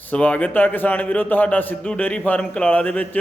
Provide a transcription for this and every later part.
ਸਵਾਗਤ ਆ ਕਿਸਾਨ ਵੀਰੋ, ਤੁਹਾਡਾ ਸਿੱਧੂ ਡੇਰੀ ਫਾਰਮ ਕਲਾਲਾ ਦੇ ਵਿੱਚ।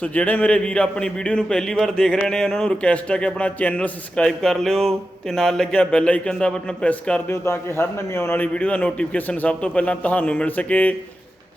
ਸੋ ਜਿਹੜੇ ਮੇਰੇ ਵੀਰ ਆਪਣੀ ਵੀਡੀਓ ਨੂੰ ਪਹਿਲੀ ਵਾਰ ਦੇਖ ਰਹੇ ਨੇ, ਉਹਨਾਂ ਨੂੰ ਰਿਕਵੈਸਟ ਹੈ ਕਿ ਆਪਣਾ ਚੈਨਲ ਸਬਸਕ੍ਰਾਈਬ ਕਰ ਲਿਓ ਤੇ ਨਾਲ ਲੱਗਿਆ ਬੈਲ ਆਈਕਨ ਦਾ ਬਟਨ ਪ੍ਰੈਸ ਕਰ ਦਿਓ ਤਾਂ ਕਿ ਹਰ ਨਵੀਂ ਆਉਣ ਵਾਲੀ ਵੀਡੀਓ ਦਾ ਨੋਟੀਫਿਕੇਸ਼ਨ ਸਭ ਤੋਂ ਪਹਿਲਾਂ ਤੁਹਾਨੂੰ ਮਿਲ ਸਕੇ।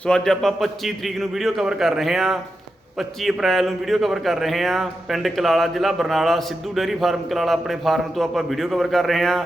ਸੋ ਅੱਜ ਆਪਾਂ 25 ਤਰੀਕ ਨੂੰ ਵੀਡੀਓ ਕਵਰ ਕਰ ਰਹੇ ਹਾਂ। 25 ਅਪ੍ਰੈਲ ਨੂੰ ਵੀਡੀਓ ਕਵਰ ਕਰ ਰਹੇ ਹਾਂ। ਪਿੰਡ ਕਲਾਲਾ, ਜ਼ਿਲ੍ਹਾ ਬਰਨਾਲਾ, ਸਿੱਧੂ ਡੇਰੀ ਫਾਰਮ ਕਲਾਲਾ ਆਪਣੇ ਫਾਰਮ ਤੋਂ ਆਪਾਂ ਵੀਡੀਓ ਕਵਰ ਕਰ ਰਹੇ ਹਾਂ।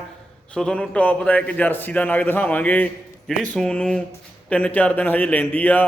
ਸੋ ਤੁਹਾਨੂੰ ਟੌਪ ਦਾ ਇੱਕ ਜਰਸੀ ਦਾ ਨਗ ਦਿਖਾਵਾਂਗੇ, ਜਿਹੜੀ ਸੂਨ ਨੂੰ 3-4 ਦਿਨ ਹਜੇ ਲੈਂਦੀ ਆ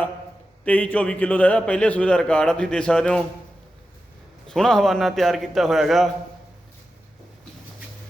23-24 ਕਿਲੋ ਦਾ ਇਹਦਾ ਪਹਿਲੇ ਸੂਏ ਦਾ ਰਿਕਾਰਡ ਆ, ਤੁਸੀਂ ਦੇ ਸਕਦੇ ਹੋ। ਸੋਹਣਾ ਹਵਾਨਾ ਤਿਆਰ ਕੀਤਾ ਹੋਇਆਗਾ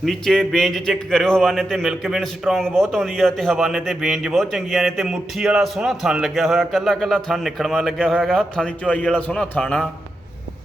ਨੀਚੇ ਬੇਂਜ ਚੈੱਕ ਕਰਿਓ, ਹਵਾਨੇ ਤੇ ਮਿਲਕ ਵੇਨ ਸਟਰੋਂਗ ਬਹੁਤ ਆਉਂਦੀ ਆ ਤੇ ਹਵਾਨੇ ਤੇ ਬੇਂਜ ਬਹੁਤ ਚੰਗੀਆਂ ਨੇ ਤੇ ਮੁੱਠੀ ਵਾਲਾ ਸੋਹਣਾ ਥਣ ਲੱਗਿਆ ਹੋਇਆ ਕੱਲਾ ਕੱਲਾ ਥਣ ਨਿਖੜਵਾ ਲੱਗਿਆ ਹੋਇਆਗਾ ਹੱਥਾਂ ਦੀ ਚੁਆਈ ਵਾਲਾ ਸੋਹਣਾ ਥਾਣਾ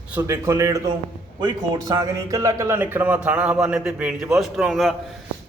ਸੋ ਦੇਖੋ ਨੇੜ ਤੋਂ, ਕੋਈ ਖੋਟ ਸਾਂਗ ਨਹੀਂ ਕੱਲਾ ਕੱਲਾ ਨਿਖੜਵਾ ਥਾਣਾ ਹਵਾਨੇ ਤੇ ਬੇਂਜ ਬਹੁਤ ਸਟਰੋਂਗ ਆ।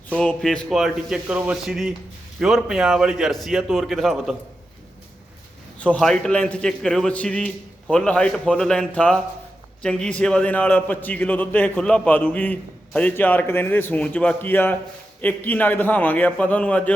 ਸੋ ਫੇਸ ਕੁਆਲਿਟੀ ਚੈੱਕ ਕਰੋ ਵੱਛੀ ਦੀ। ਪਿਓਰ ਪੰਜਾਬ ਵਾਲੀ ਜਰਸੀ ਆ, ਤੋਰ ਕੇ ਦਿਖਾਵਤ ਸੋ ਹਾਈਟ ਲੈਂਥ ਚੈੱਕ ਕਰਿਓ ਬੱਚੀ ਦੀ। ਫੁੱਲ ਹਾਈਟ ਫੁੱਲ ਲੈਂਥ ਆ। ਚੰਗੀ ਸੇਵਾ ਦੇ ਨਾਲ 25 ਕਿਲੋ ਦੁੱਧ ਇਹ ਖੁੱਲਾ ਪਾ ਦੂਗੀ। ਹਜੇ 4 ਕੁ ਦਿਨ ਇਹਦੇ ਸੂਣ ਚ ਬਾਕੀ ਆ। ਇੱਕ ਹੀ ਨਗ ਦਿਖਾਵਾਂਗੇ ਆਪਾਂ ਤੁਹਾਨੂੰ ਅੱਜ।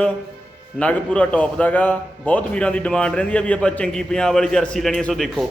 ਨਗ ਪੂਰਾ ਟੌਪ ਦਾਗਾ ਬਹੁਤ ਵੀਰਾਂ ਦੀ ਡਿਮਾਂਡ ਰਹਿੰਦੀ ਆ ਵੀ ਆਪਾਂ ਚੰਗੀ ਪੰਜਾਬ ਵਾਲੀ ਜਰਸੀ ਲੈਣੀ ਆ, ਸੋ ਦੇਖੋ।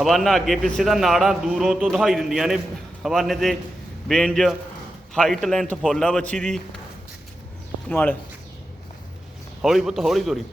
ਹਵਾਨਾ ਅੱਗੇ ਪਿੱਛੇ ਦਾ ਨਾੜਾਂ ਦੂਰੋਂ ਤੋਂ ਦਿਖਾਈ ਦਿੰਦੀਆਂ ਨੇ ਹਵਾਨੇ ਤੇ। ਬੇਂਜ ਹਾਈਟ ਲੈਂਥ ਫੁੱਲ ਆ ਬੱਚੀ ਦੀ। ਕਮਾਲ ਹੌਲੀ ਪੁੱਤ, ਹੌਲੀ ਤੋਰੀ।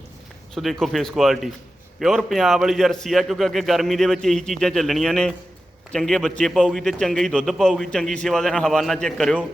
ਸੋ ਦੇਖੋ ਫੇਸ ਕੁਆਲਿਟੀ ਪਿਓਰ ਪੰਜਾਬ ਵਾਲੀ ਜਰਸੀ ਆ, ਕਿਉਂਕਿ ਅੱਗੇ ਗਰਮੀ ਦੇ ਵਿੱਚ ਇਹੀ ਚੀਜ਼ਾਂ ਚੱਲਣੀਆਂ ਨੇ। ਚੰਗੇ ਬੱਚੇ ਪਾਉਗੀ ਤੇ ਚੰਗੇ ਹੀ ਦੁੱਧ ਪਾਉਗੀ ਚੰਗੀ ਸੇਵਾ ਦੇ ਨਾਲ ਹਵਾਨਾ ਚੈੱਕ ਕਰਿਓ।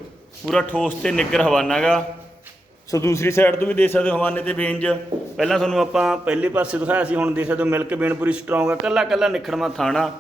ਪੂਰਾ ਠੋਸ ਤੇ ਨਿੱਗਰ ਹਵਾਨਾ ਗਾ। ਸੋ ਦੂਸਰੀ ਸਾਈਡ ਤੋਂ ਵੀ ਦੇਖ ਸਕਦੇ ਹੋ ਹਵਾਨੇ ਤੇ ਬੇਂਜ। ਪਹਿਲਾਂ ਤੁਹਾਨੂੰ ਆਪਾਂ ਪਹਿਲੇ ਪਾਸੇ ਦਿਖਾਇਆ ਸੀ, ਹੁਣ ਦੇਖ ਸਕਦੇ ਹੋ ਮਿਲਕ ਬੇਨ ਪੂਰੀ ਸਟਰੋਂਗ ਆ, ਕੱਲਾ ਕੱਲਾ ਨਿਖੜਵਾ ਥਾਣਾ।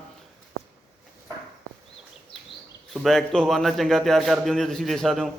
ਸੋ ਬੈਕ ਤੋਂ ਹਵਾਨਾ ਚੰਗਾ ਤਿਆਰ ਕਰਦੀ ਹੁੰਦੀ ਤੁਸੀਂ ਦੇਖ ਸਕਦੇ ਹੋ।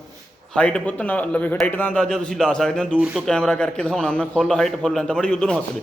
ਹਾਈਟ ਪੁੱਤ ਨਾ ਲਵੇ ਹਾਈਟ ਦਾ ਅੰਦਾਜ਼ਾ ਤੁਸੀਂ ਲਾ ਸਕਦੇ ਹੋ, ਦੂਰ ਤੋਂ ਕੈਮਰਾ ਕਰਕੇ ਦਿਖਾਉਣਾ ਮੈਂ ਫੁੱਲ ਹਾਈਟ ਫੁੱਲ ਲੈਂਦਾ, ਮੜੀ ਉਧਰ ਨੂੰ ਹੱਕ ਦੇ।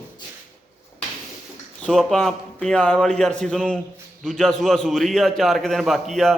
ਸੋ ਆਪਾਂ ਪੰਜਾਬ ਵਾਲੀ ਜਰਸੀ ਤੁਹਾਨੂੰ ਦੂਜਾ ਸੂਆ ਸੂਰੀ ਆ, ਚਾਰ ਕੁ ਦਿਨ ਬਾਕੀ ਆ,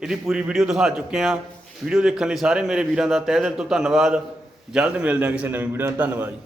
ਇਹਦੀ ਪੂਰੀ ਵੀਡੀਓ ਦਿਖਾ ਚੁੱਕੇ ਆ। ਵੀਡੀਓ ਦੇਖਣ ਲਈ ਸਾਰੇ ਮੇਰੇ ਵੀਰਾਂ ਦਾ ਤਹਿ ਦਿਲ ਤੋਂ ਧੰਨਵਾਦ। ਜਲਦ ਮਿਲਦੇ ਹਾਂ ਕਿਸੇ ਨਵੀਂ ਵੀਡੀਓ ਨਾਲ, ਧੰਨਵਾਦ ਜੀ।